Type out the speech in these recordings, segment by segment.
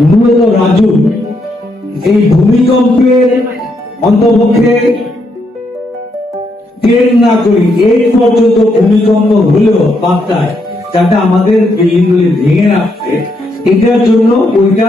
মূলত রাজু, এই ভূমিকম্পের অন্তপক্ষে ট্রেন না করি এই পর্যন্ত ভূমিকম্প হলেও বার্তায় যাতে আমাদের বিল্ডিং গুলি ভেঙে রাখতে এটার জন্য ওইটা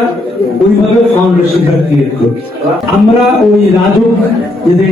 ওইভাবে ফাউন্ডেশনটা ক্রিয়েট করি। আমরা ওই রাজক যদি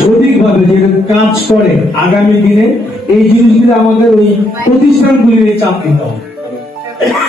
সঠিকভাবে যে কাজ করে আগামী দিনে, এই জিনিসগুলো আমাদের ওই প্রতিষ্ঠানগুলির চাপ দিতে হবে।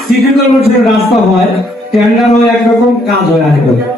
সিটি কর্পোরেশনের রাস্তা হয় টেন্ডার হয় একরকম কাজ হয় আরেকরকম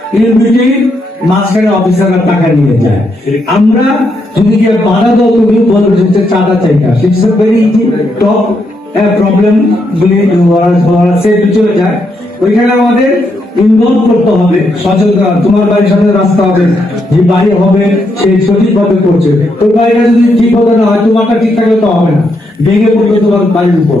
সচেতন তোমার বাড়ির সামনে রাস্তা হবে, যে বাড়ি হবে, সে সঠিকভাবে করছে। ওই বাড়িটা যদি ঠিক না হয়, তোমারটা ঠিক থাকলে তো হবে না। ভেঙে পড়বে তোমার বাড়ির উপর।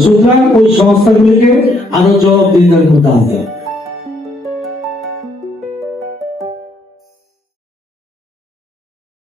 সুতরাং ওই সংস্থাগুলিকে আরও জবাবদিহিতার মধ্যে আনতে হবে।